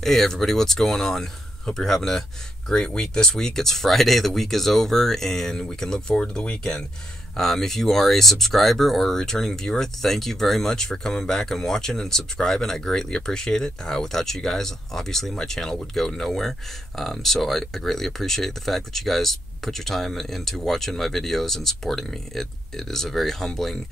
Hey everybody, what's going on? Hope you're having a great week this week. It's Friday, the week is over, and we can look forward to the weekend. Um, if you are a subscriber or a returning viewer, thank you very much for coming back and watching and subscribing. I greatly appreciate it. Uh, without you guys, obviously my channel would go nowhere. Um, so I, I greatly appreciate the fact that you guys put your time into watching my videos and supporting me. It it is a very humbling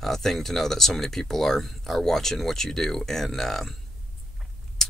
uh, thing to know that so many people are are watching what you do and. Uh,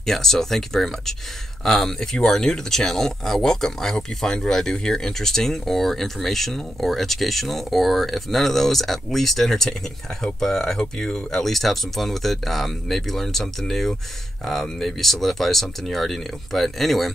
yeah, so thank you very much. Um, if you are new to the channel, uh, welcome. I hope you find what I do here interesting or informational or educational, or if none of those, at least entertaining. I hope uh, I hope you at least have some fun with it. Um, maybe learn something new. Um, maybe solidify something you already knew. But anyway,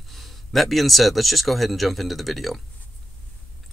that being said, let's just go ahead and jump into the video.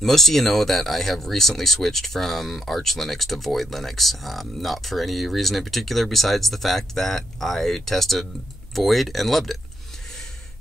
Most of you know that I have recently switched from Arch Linux to Void Linux. Um, not for any reason in particular besides the fact that I tested Void and loved it.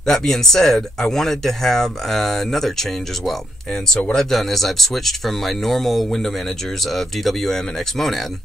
That being said, I wanted to have uh, another change as well. And so what I've done is I've switched from my normal window managers of DWM and Xmonad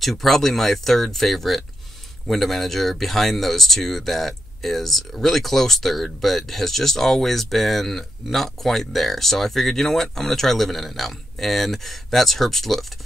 to probably my third favorite window manager behind those two that is really close third, but has just always been not quite there. So I figured, you know what, I'm going to try living in it now. And that's Herbst Luft.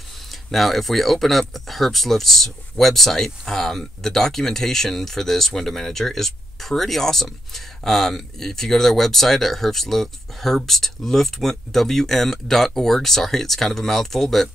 Now, if we open up Herbstluft's website, um, the documentation for this window manager is pretty awesome. Um, if you go to their website at herbstluftwm.org, sorry, it's kind of a mouthful, but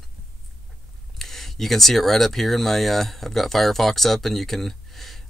you can see it right up here in my. Uh, I've got Firefox up, and you can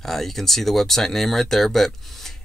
uh, you can see the website name right there, but.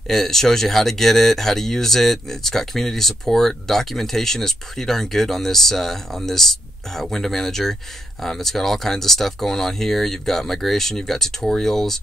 It shows you how to get it, how to use it. It's got community support. Documentation is pretty darn good on this uh, on this uh, window manager. Um, it's got all kinds of stuff going on here. You've got migration, you've got tutorials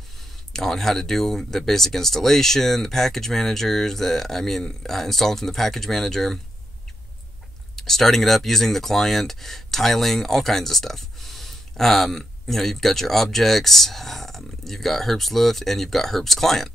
on how to do the basic installation, the package managers, the I mean, uh, installing from the package manager, starting it up using the client, tiling, all kinds of stuff. Um, you know, you've got your objects, um, you've got Herbst Luft, and you've got Herbst client.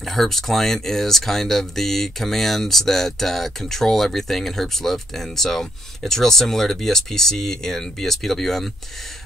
Herbst client is kind of the commands that uh, control everything in Herbst Luft, and so it's real similar to BSPC and BSPWM.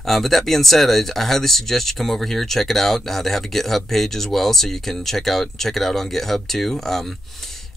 Uh, but that being said, I, I, highly suggest you come over here, check it out. Uh, they have a GitHub page as well, so you can check out check it out on GitHub too. Um,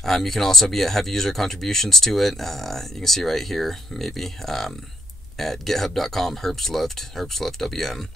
um, you can also be have user contributions to it. Uh, you can see right here, maybe um, at GitHub.com, Herbst Luft, Herbst Luft WM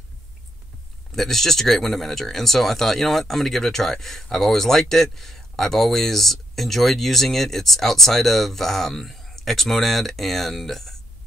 it's just a great window manager. And so I thought, you know what, I'm going to give it a try. I've always liked it. I've always enjoyed using it. It's outside of um, Xmonad and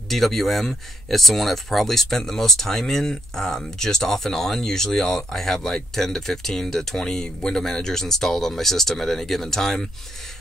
DWM. It's the one I've probably spent the most time in, um, just off and on. Usually, I'll I have like 10 to 15 to 20 window managers installed on my system at any given time.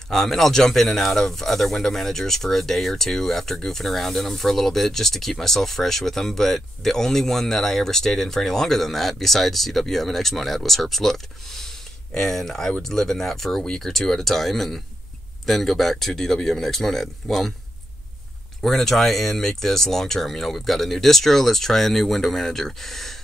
Um, and I'll jump in and out of other window managers for a day or two after goofing around in them for a little bit just to keep myself fresh with them. But the only one that I ever stayed in for any longer than that, besides DWM and Xmonad, was Herbst Luft. And I would live in that for a week or two at a time and then go back to DWM and Xmonad. Well, we're going to try and make this long term. You know, we've got a new distro, let's try a new window manager.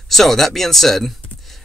So, that being said,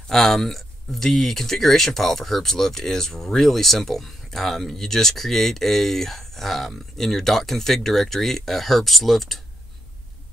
um, the configuration file for Herbst Luft is really simple. Um, you just create a um, in your dot .config directory a herbstluft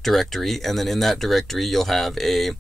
directory, and then in that directory you'll have a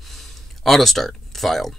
auto start file,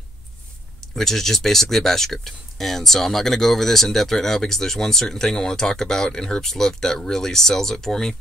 which is just basically a bash script. And so I'm not going to go over this in depth right now because there's one certain thing I want to talk about in Herbst Luft that really sells it for me.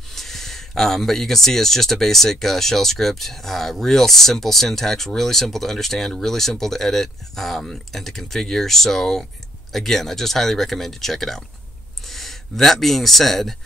Um, but you can see it's just a basic uh, shell script, uh, real simple syntax, really simple to understand, really simple to edit um, and to configure. So Again, I just highly recommend you check it out. That being said,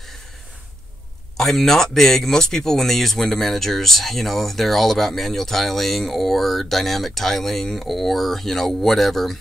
I'm not big. Most people, when they use window managers, you know, they're all about manual tiling or dynamic tiling or, you know, whatever.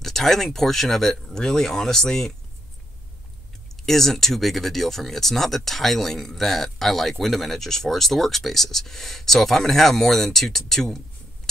The tiling portion of it, really honestly, isn't too big of a deal for me. It's not the tiling that I like window managers for, it's the workspaces. So if I'm going to have more than two, two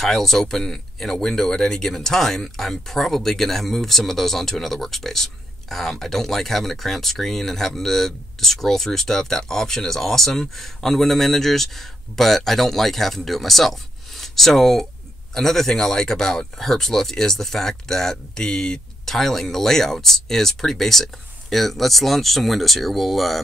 tiles open in a window at any given time, I'm probably going to move some of those onto another workspace. Um, I don't like having a cramped screen and having to, scroll through stuff. That option is awesome on window managers, but I don't like having to do it myself. So another thing I like about Herbst Luft is the fact that the tiling, the layouts, is pretty basic. It, let's launch some windows here. We'll uh,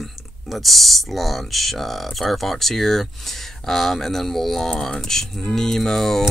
let's launch uh, Firefox here, um, and then we'll launch Nemo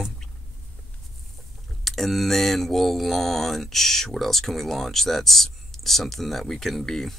and then we'll launch. What else can we launch? That's something that we can be.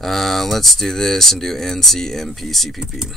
Uh, let's do this and do NCMP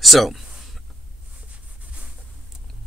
So,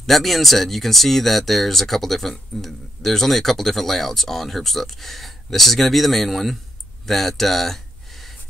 that being said, you can see that there's a couple different, there's only a couple different layouts on Herbstluft. This is going to be the main one that uh,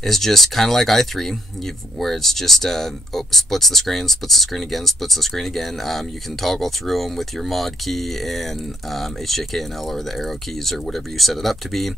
is just kind of like i3, where it's just uh, oh, splits the screen, splits the screen again, splits the screen again. Um, you can toggle through them with your mod key and um, HJKNL or the arrow keys or whatever you set it up to be,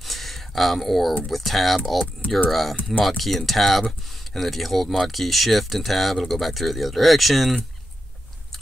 um, or with tab, all your uh, mod key and tab. And if you hold mod key shift and tab, it'll go back through the other direction.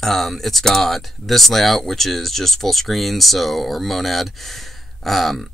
Um, it's got this layout, which is just full screen, so or monad, um,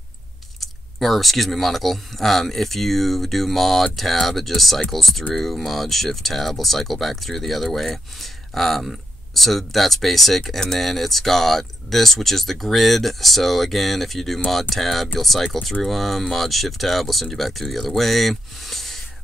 or excuse me, monocle. Um, if you do mod tab, it just cycles through. Mod shift tab will cycle back through the other way. Um, so that's basic, and then it's got this, which is the grid. So again, if you do mod tab, you'll cycle through them. Mod shift tab will send you back through the other way.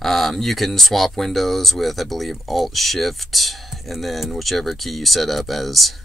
Um, you can swap windows with, I believe, Alt Shift and then whichever key you set up as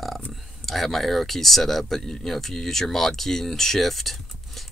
um, I have my arrow keys set up but you, you, know if you use your mod key and shift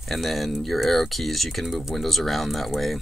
and then your arrow keys you can move windows around that way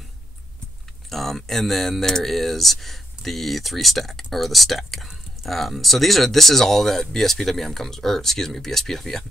um, and then there is the three stack or the stack um, so these are this is all that BSPWM comes, or excuse me, BSPWM.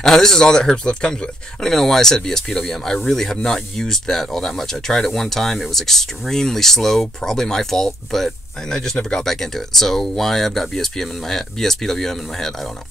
uh, this is all that Herbstluft comes with. I don't even know why I said BSPWM. I really have not used that all that much. I tried it one time. It was extremely slow, probably my fault, but I just never got back into it. So why I've got BSPM in my BSPWM in my head, I don't know.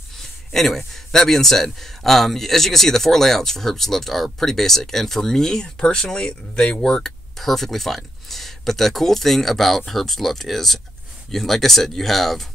Anyway, that being said, um, as you can see, the four layouts for Herbstluft are pretty basic, and for me personally, they work perfectly fine. But the cool thing about Herbstluft is you, like I said, you have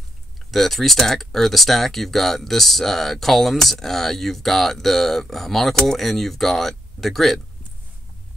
the three stack or the stack. You've got this uh, columns. Uh, you've got the uh, monocle, and you've got the grid.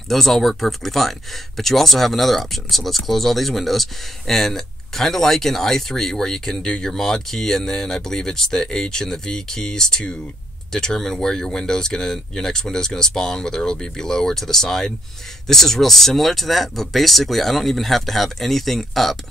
Those all work perfectly fine. But you also have another option. So let's close all these windows and kind of like in i3 where you can do your mod key and then I believe it's the H and the V keys to determine where your window is gonna your next window is gonna spawn, whether it'll be below or to the side. This is real similar to that, but basically I don't even have to have anything up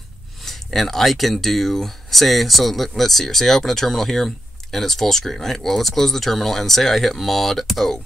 and I can do, say, so let's see here. Say I open a terminal here and it's full screen, right? Well, let's close the terminal and say I hit mod O.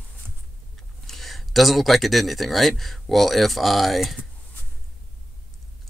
Doesn't look like it did anything, right? Well, if I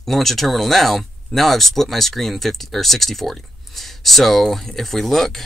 launch a terminal now, now I've split my screen 50 or 60 40. So if we look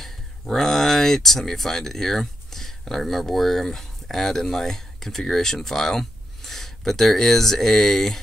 right, let me find it here. I don't remember where I'm at in my configuration file, but there is a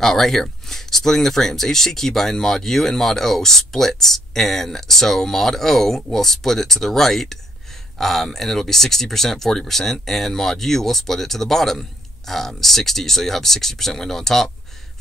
Oh, right here. Splitting the frames. HC keybind mod U and mod O splits. And so mod O will split it to the right, um, and it'll be 60%, 40%, and mod U will split it to the bottom, um, 60. So you have a 60% window on top,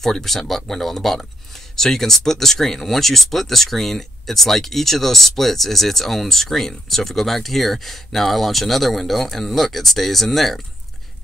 40% window on the bottom. So you can split the screen. Once you split the screen, it's like each of those splits is its own screen. So if we go back to here, now I launch another window, and look, it stays in there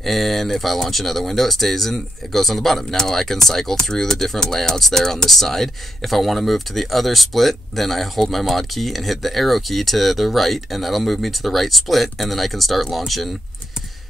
and if I launch another window it stays in it goes on the bottom now I can cycle through the different layouts there on this side if I want to move to the other split then I hold my mod key and hit the arrow key to the right and that'll move me to the right split and then I can start launching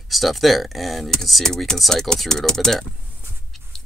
stuff there and you can see we can cycle through it over there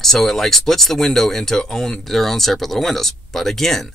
so it like splits the window into own their own separate little windows but again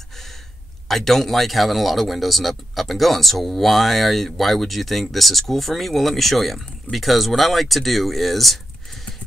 I don't like having a lot of windows and up up and going. So why are you, why would you think this is cool for me? Well, let me show you. Because what I like to do is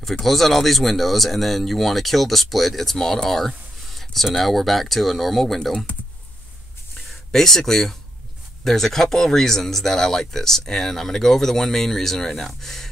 if we close out all these windows and then you want to kill the split, it's mod R. So now we're back to a normal window. Basically, there's a couple of reasons that I like this, and I'm going to go over the one main reason right now.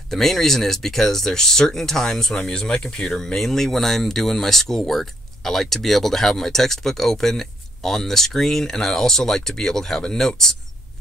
The main reason is because there's certain times when I'm using my computer, mainly when I'm doing my schoolwork, I like to be able to have my textbook open on the screen, and I also like to be able to have a notes,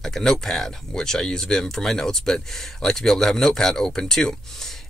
like a notepad, which I use Vim for my notes, but I like to be able to have a notepad open too.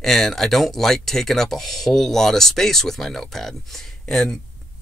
And I don't like taking up a whole lot of space with my notepad. And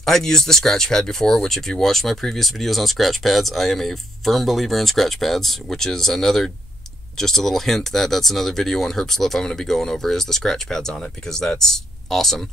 I've used the Scratchpad before, which if you watched my previous videos on Scratchpads, I am a firm believer in Scratchpads, which is another just a little hint that that's another video on Herbstluft I'm going to be going over is the Scratchpads on it because that's awesome.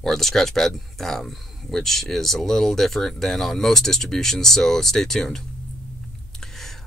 Or the Scratchpad, um, which is a little different than on most distributions, so stay tuned.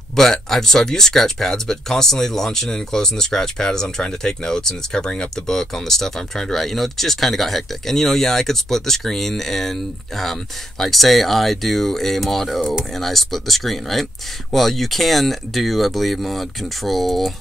But I've so I've used scratch pads, but constantly launching and closing the scratch pad as I'm trying to take notes and it's covering up the book on the stuff I'm trying to write. You know, it just kind of got hectic. And you know, yeah, I could split the screen and um, like say I do a mod O and I split the screen, right? Well, you can do I believe mod control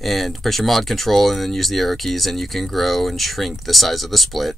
and push your mod control and then use the arrow keys and you can grow and shrink the size of the split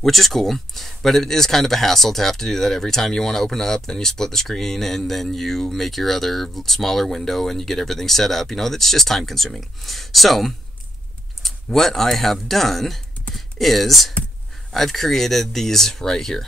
which is cool but it is kind of a hassle to have to do that every time you want to open up then you split the screen and then you make your other smaller window and you get everything set up you know that's just time consuming so what I have done is I've created these right here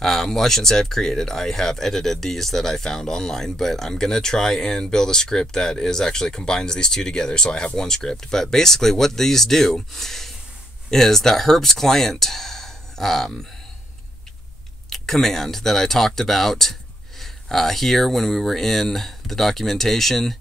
um, well, I shouldn't say I've created. I have edited these that I found online, but I'm going to try and build a script that is actually combines these two together. So I have one script. But basically, what these do is that Herbst client um, command that I talked about uh, here when we were in the documentation.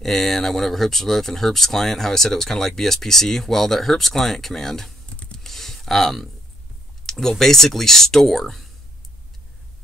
And I went over Herbst and Herbst client, how I said it was kind of like BSPC. Well, that Herbst client command um, will basically store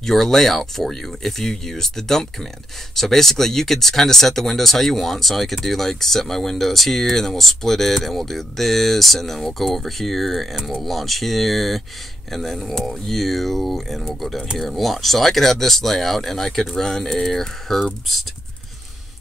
your layout for you if you use the dump command. So basically you could kind of set the windows how you want. So I could do like set my windows here and then we'll split it and we'll do this and then we'll go over here and we'll launch here and then we'll U and we'll go down here and launch. So I could have this layout and I could run a Herbst,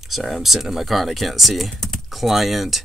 sorry I'm sitting in my car and I can't see, client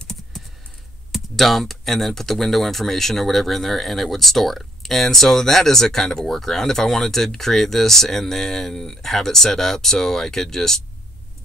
dump and then put the window information or whatever in there and it would store it. And so that is a kind of a workaround. If I wanted to create this and then have it set up so I could just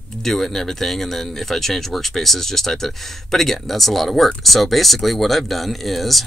do it and everything, and then if I change workspaces, just type that. But again, that's a lot of work. So basically, what I've done is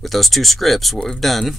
with those two scripts, what we've done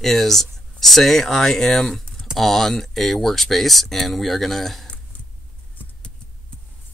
is say I am on a workspace and we are going to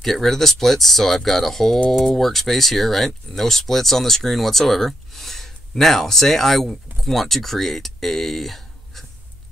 get rid of the splits. So I've got a whole workspace here, right? No splits on the screen whatsoever. Now, say I want to create a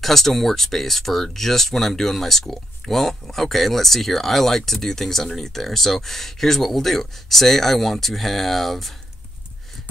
custom workspace for just when I'm doing my school. Well, okay, let's see here. I like to do things underneath there. So here's what we'll do. Say I want to have,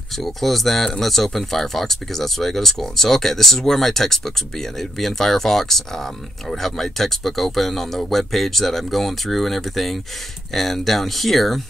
so we'll close that and let's open Firefox because that's where I go to school. And so, okay, this is where my textbooks would be in. It would be in Firefox. Um, I would have my textbook open on the web page that I'm going through and everything. And down here,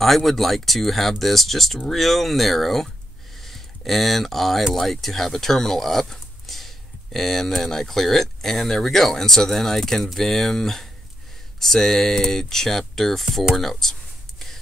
I would like to have this just real narrow and I like to have a terminal up and then I clear it and there we go and so then I can vim say chapter 4 notes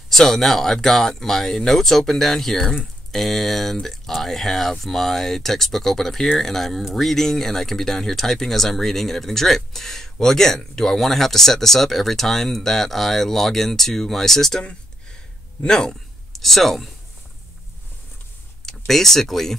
so now I've got my notes open down here and I have my textbook open up here and I'm reading and I can be down here typing as I'm reading and everything's great. Well again, do I want to have to set this up every time that I log into my system? No. So basically,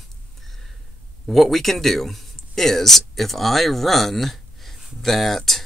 what we can do is if I run that,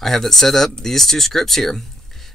I have it set up, these two scripts here.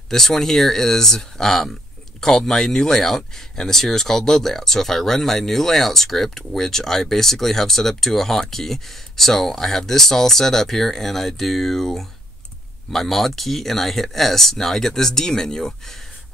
This one here is um, called my new layout, and this here is called load layout. So if I run my new layout script, which I basically have set up to a hotkey, so I have this all set up here, and I do my mod key, and I hit S. Now I get this D menu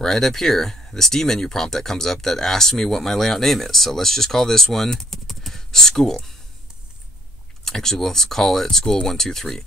right up here, this D menu prompt that comes up that asks me what my layout name is. So let's just call this one school. Actually, we'll call it school 123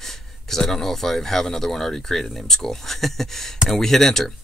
because I don't know if I have another one already created named school. and we hit enter.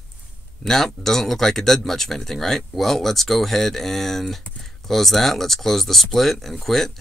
Now, doesn't look like it did much of anything, right? Well, let's go ahead and close that. Let's close the split and quit.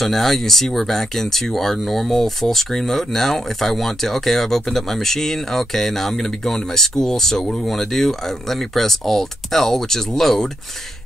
So now you can see we're back into our normal full screen mode. Now, if I want to, okay, I've opened up my machine. Okay, now I'm going to be going to my school. So what do we want to do? Uh, let me press Alt L, which is load.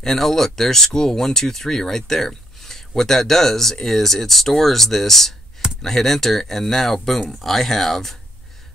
And oh, look, there's school 123 right there. What that does is it stores this, and I hit enter, and now, boom, I have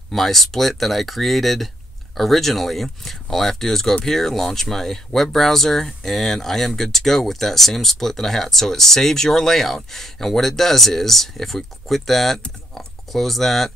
my split that I created originally. All I have to do is go up here, launch my web browser, and I am good to go with that same split that I had. So it saves your layout. And what it does is, if we quit that, close that,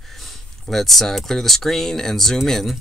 let's uh, clear the screen and zoom in.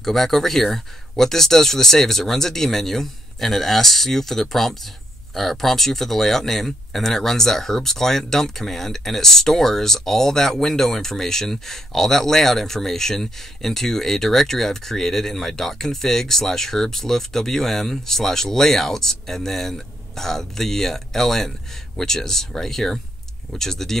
Go back over here. What this does for the save is it runs a D menu and it asks you for the prompt uh, prompts you for the layout name, and then it runs that Herbst client dump command, and it stores all that window information, all that layout information into a directory I've created in my .config slash herbstluftwm slash layouts, and then uh, the uh, ln, which is right here, which is the D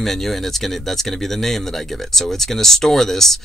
menu, and it's gonna that's gonna be the name that I give it. So it's gonna store this,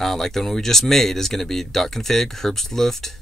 uh, like the one we just made is gonna be .config Herbstluft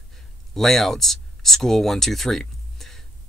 layouts school one two three.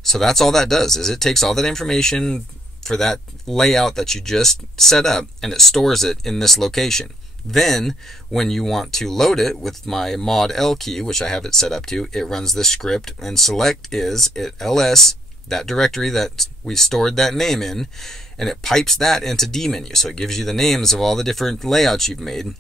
So that's all that does is it takes all that information for that layout that you just set up and it stores it in this location. Then, when you want to load it with my mod L key, which I have it set up to, it runs this script and select is it ls that directory that we stored that name in, and it pipes that into D menu. So it gives you the names of all the different layouts you've made.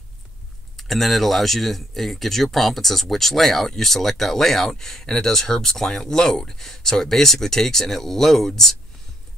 And then it allows you to, it gives you a prompt that says which layout. You select that layout, and it does Herbst client load. So it basically takes and it loads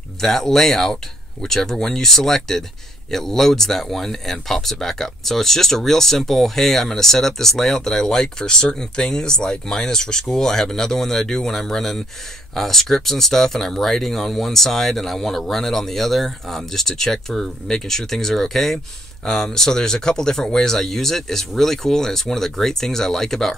that layout, whichever one you selected, it loads that one and pops it back up. So it's just a real simple, hey, I'm going to set up this layout that I like for certain things, like mine is for school. I have another one that I do when I'm running uh, scripts and stuff and I'm writing on one side and I want to run it on the other um, just to check for making sure things are okay. Um, so there's a couple different ways I use it. It's really cool, and it's one of the great things I like about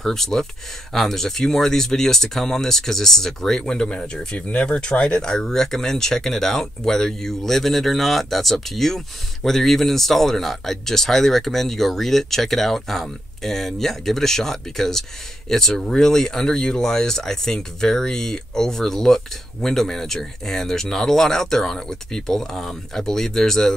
Herbstluft. Um, there's a few more of these videos to come on this because this is a great window manager. If you've never tried it, I recommend checking it out. Whether you live in it or not, that's up to you. Whether you even install it or not, I just highly recommend you go read it, check it out. Um, and yeah, give it a shot because it's a really underutilized, I think, very overlooked window manager. And there's not a lot out there on it with people. Um, I believe there's a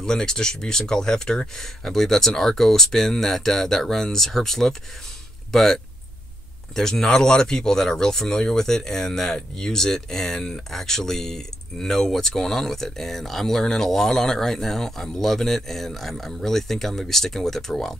Linux distribution called Hefftor. I believe that's an Arco spin that uh, that runs Herbstluft, but there's not a lot of people that are real familiar with it and that use it and actually know what's going on with it. And I'm learning a lot on it right now. I'm loving it, and I'm, I'm really think I'm gonna be sticking with it for a while.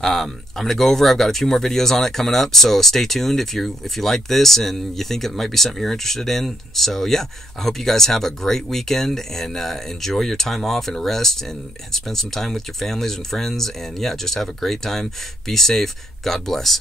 Um, I'm gonna go over. I've got a few more videos on it coming up, so stay tuned if you if you like this and you think it might be something you're interested in. So yeah, I hope you guys have a great weekend and uh, enjoy your time off and rest and, and spend some time with your families and friends. And yeah, just have a great time. Be safe. God bless.